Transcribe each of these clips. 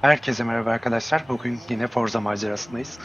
Herkese merhaba arkadaşlar. Bugün yine Forza macerasındayız.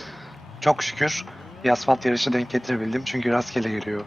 Çok şükür bir asfalt yarışı denk getirebildim. Çünkü rastgele giriyor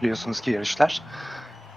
biliyorsunuz ki yarışlar.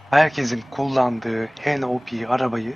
Herkesin kullandığı en OP arabayı,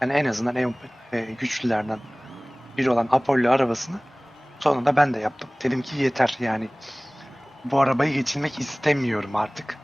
yani en azından en e, güçlülerden biri olan Apollo arabasını sonunda ben de yaptım. Dedim ki yeter yani. Bu arabayı geçirmek istemiyorum artık.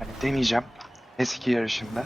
Yani deneyeceğim eski yarışında.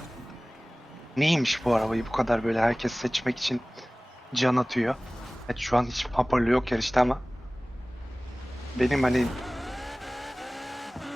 Neymiş bu arabayı bu kadar böyle herkes seçmek için can atıyor. Evet şu an hiç Apollo yok yarışta ama benim hani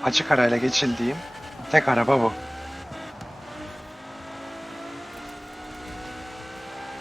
açık arayla geçildiğim tek araba bu.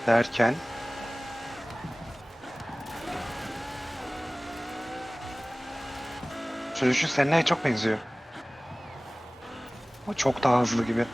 Derken Sürüşü Senna'ya çok benziyor. O çok daha hızlı gibi.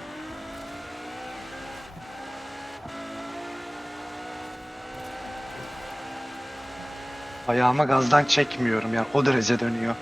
Ayağımı gazdan çekmiyorum yani o derece dönüyor.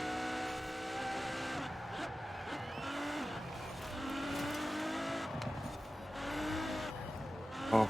Oh.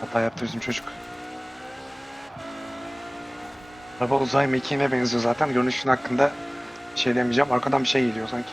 Hata yaptı bizim çocuk. Araba uzay mekiğine benziyor zaten. Görünüşün hakkında bir şey demeyeceğim. Arkadan bir şey geliyor sanki.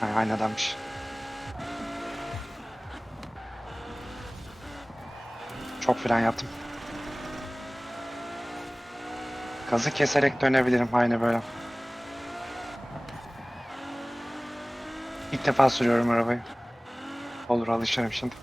Ha, aynı adammış. Çok fren yaptım. Gazı keserek dönebilirim aynı böyle. İlk defa sürüyorum arabayı. Olur alışırım şimdi.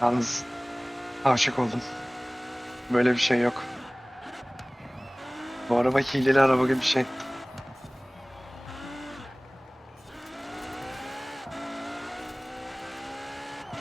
Yalnız aşık oldum. Böyle bir şey yok. Bu araba hileli araba gibi bir şey.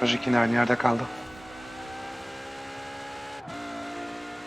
Çocuk yine aynı yerde kaldı.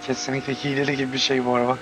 Kesinlikle hileli gibi bir şey bu araba.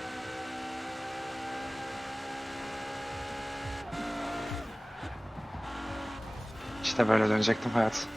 İşte böyle dönecektim hayat.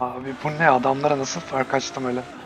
Abi bu ne adamlara nasıl fark açtım öyle.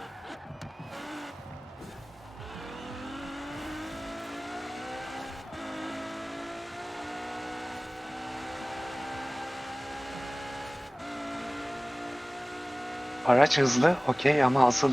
Araç hızlı, okey ama asıl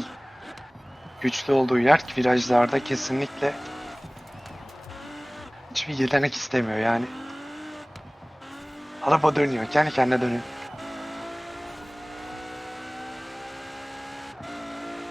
güçlü olduğu yer virajlarda kesinlikle hiçbir yetenek istemiyor yani. Araba dönüyor, kendi kendine dönüyor.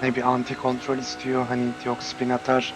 Ne bir anti kontrol istiyor, hani yok spin atar,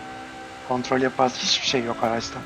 kontrol yaparsın, hiçbir şey yok araçta.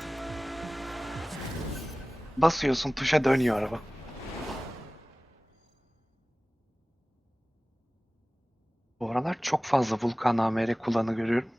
Basıyorsun tuşa dönüyor araba. Aralar çok fazla Vulkan AMR kullanı görüyorum.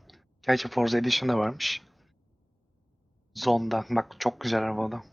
Gerçi Forza Edition'da varmış. Zonda. Bak çok güzel araba o da.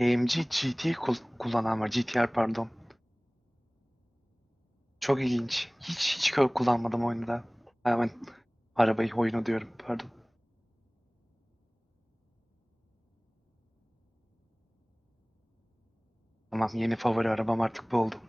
AMG GT kul- kullanan var. GTR pardon. Çok ilginç. Hiç hiç kullanmadım oyunda. Hemen arabayı oyunu diyorum pardon. Tamam yeni favori arabam artık bu oldu.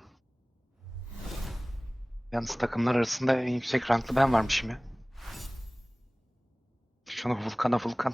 Yalnız takımlar arasında en yüksek ranklı ben varmışım ya. Şunu Vulkan'a Vulkan.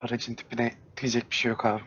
Aracın tipine diyecek bir şey yok abi.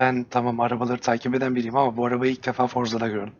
Ben tamam arabaları takip eden biriyim ama bu arabayı ilk defa Forza'da gördüm.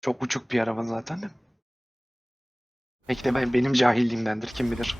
Çok uçuk bir araba zaten de. Belki de ben, benim cahilliğimdendir kim bilir.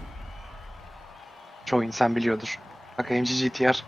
Çoğu insan biliyordur. Bak AMG GTR.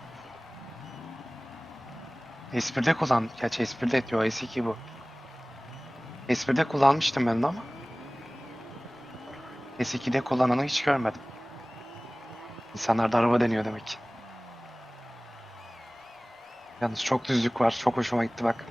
S1'de kullan... Gerçi S1'de yok S2 bu. S1'de kullanmıştım ben ama. S2'de kullananı hiç görmedim. İnsanlar da araba deniyor demek ki. Yalnız çok düzlük var. Çok hoşuma gitti bak.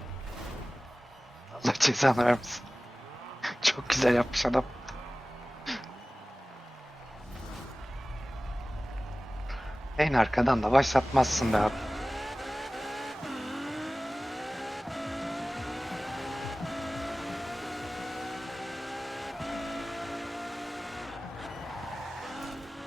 Allah cezanı vermesin. çok güzel yapmış adam. En arkadan da başlatmazsın be abi.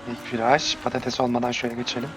İlk viraj. Patates olmadan şöyle geçelim.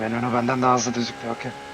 Ben onu benden daha hızlı düzüktü. Okey.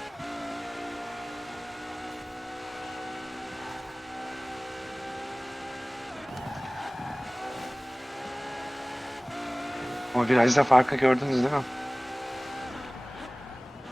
O virajda farkı gördünüz değil mi?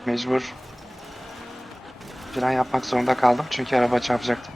Mecbur fren yapmak zorunda kaldım çünkü araba çarpacaktı.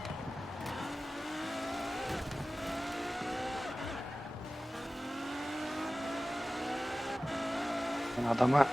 Adamı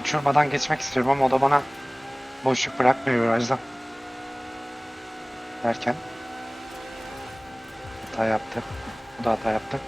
uçurmadan geçmek istiyorum ama o da bana boşluk bırakmıyor virajda. Derken hata yaptı. Bu da hata yaptı.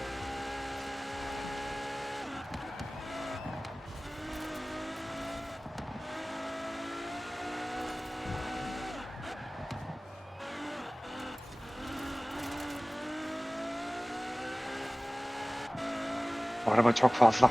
Bu araba çok fazla.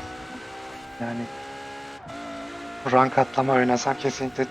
Yani rank atlama oynasam kesinlikle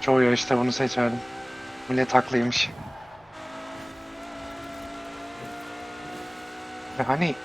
çoğu yarışta bunu seçerdim. Millet haklıymış. Ve hani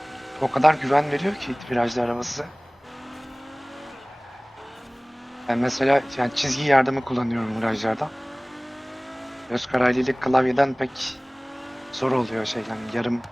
o kadar güven veriyor ki virajlı araba size. Ben mesela yani çizgi yardımı kullanıyorum virajlarda. Göz kararlılık klavyeden pek zor oluyor şey yani yarım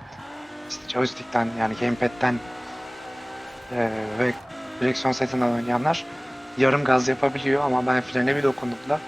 işte joystick'ten yani gamepad'den eee, ve direksiyon setinden oynayanlar yarım gaz yapabiliyor ama ben frene bir dokunduğumda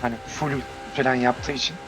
hani full fren yaptığı için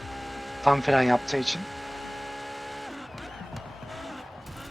tam fren yaptığı için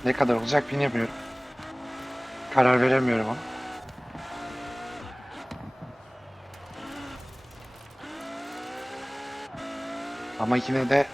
ne kadar olacak bilemiyorum. Karar veremiyorum ama. Ama yine de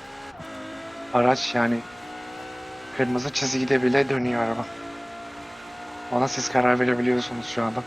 araç yani kırmızı çizgide bile dönüyor araba. Ona siz karar verebiliyorsunuz şu anda.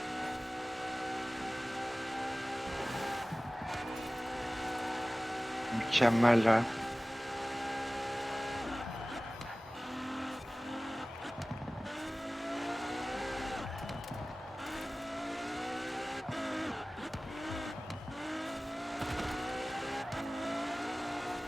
Mükemmel.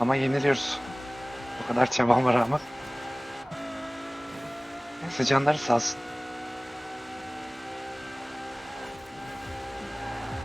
Ama yeniliyoruz. O kadar çabama rağmen. Neyse canları sağ olsun.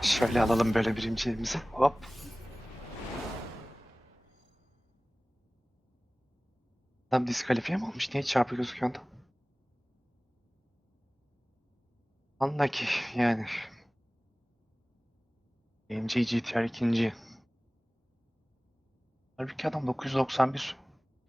Şöyle alalım böyle birinciliğimizi. Hop. Adam diskalifiye mi olmuş? Niye çarpı gözüküyor onda? Anla ki yani. AMG GTR ikinci. Halbuki adam 991.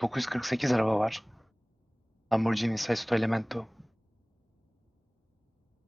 948 araba var. Lamborghini Sesto Elemento.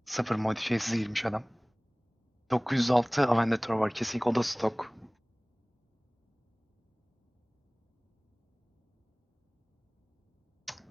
Sıfır modifiyesiz girmiş adam. 906 Aventador var kesinlikle o da stok.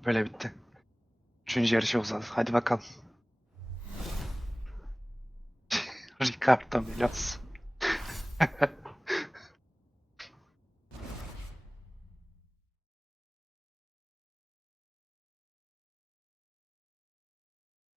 Böyle bitti. Üçüncü yarışı uzadı. Hadi bakalım. Ricardo Melos.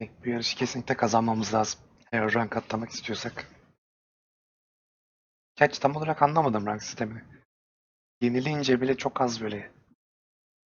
Bu yarışı kesinlikle kazanmamız lazım. Eğer rank atlamak istiyorsak. Gerçi tam olarak anlamadım rank sistemini. Yenilince bile çok az böyle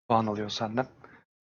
puan alıyor senden.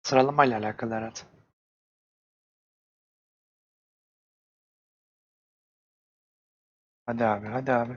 Sıralamayla alakalı herhalde. Hadi abi, hadi abi.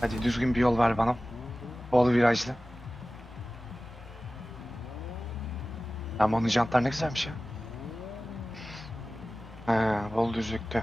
Hadi düzgün bir yol ver bana. Bol virajlı. Ama onun jantlar ne güzelmiş ya. He, bol düzlükte.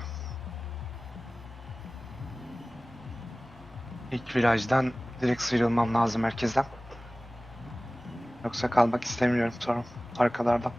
İlk virajdan direkt sıyrılmam lazım herkesten. Yoksa kalmak istemiyorum sonra arkalardan.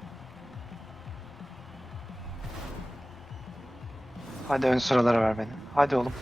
Hadi ön sıralara ver beni. Hadi oğlum.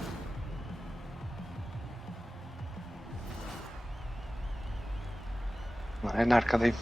En arkadayım.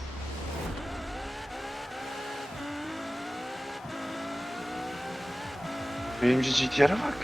Benimci GTR'a bak.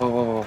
Oo.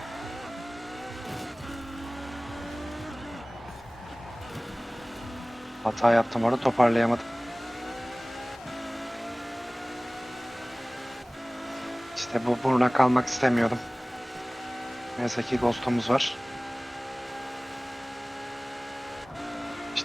Hata yaptım orada toparlayamadım. İşte bu buruna kalmak istemiyordum. Neyse ki Ghost'umuz var.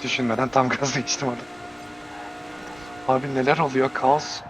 Düşünmeden tam gazla geçtim orada. Abi neler oluyor kaos.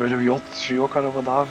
Böyle bir yol tutuşu yok arabada abi.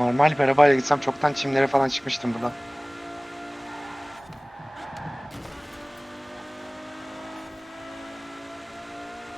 Normal bir arabayla gitsem çoktan çimlere falan çıkmıştım buradan.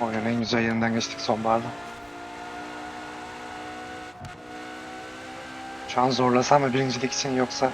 Oyunun en güzel yerinden geçtik sonbaharda. Şu an zorlasam mı birincilik için yoksa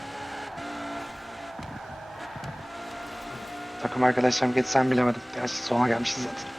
takım arkadaşlarım geçsem bilemedim. Gerçi sona gelmişiz zaten.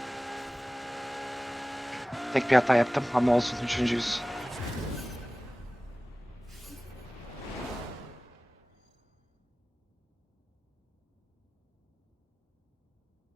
Tek bir hata yaptım ama olsun üçüncüyüz.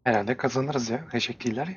Herhalde kazanırız ya. Eşek değiller.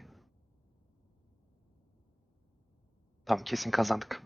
Tamam kesin kazandık.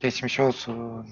Geçmiş olsun.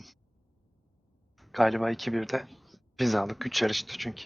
Galiba 2-1'de biz aldık. 3 yarıştı çünkü.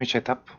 3 etap.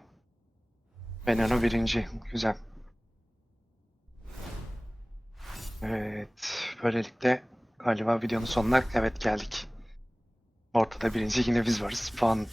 Veneno birinci. Güzel. Evet. Böylelikle galiba videonun sonuna evet geldik. Ortada birinci yine biz varız. Puan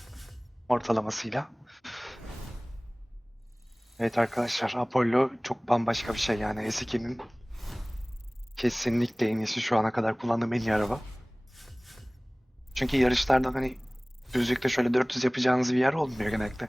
ortalamasıyla. Evet arkadaşlar Apollo çok bambaşka bir şey yani S2'nin kesinlikle en iyisi şu ana kadar kullandığım en iyi araba. Çünkü yarışlarda hani düzlükte şöyle 400 yapacağınız bir yer olmuyor genellikle.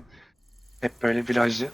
Hep böyle virajlı.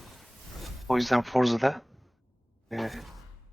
O yüzden Forza'da e,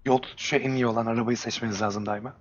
yol tutuşu en iyi olan arabayı seçmeniz lazım daima.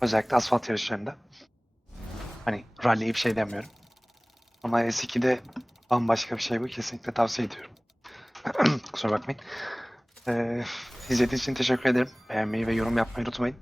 Özellikle asfalt yarışlarında. Hani rally'ye bir şey demiyorum. Ama S2'de bambaşka bir şey bu. Kesinlikle tavsiye ediyorum. Kusura bakmayın. Ee, izlediğiniz için teşekkür ederim. Beğenmeyi ve yorum yapmayı unutmayın.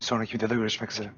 Bir sonraki videoda görüşmek üzere.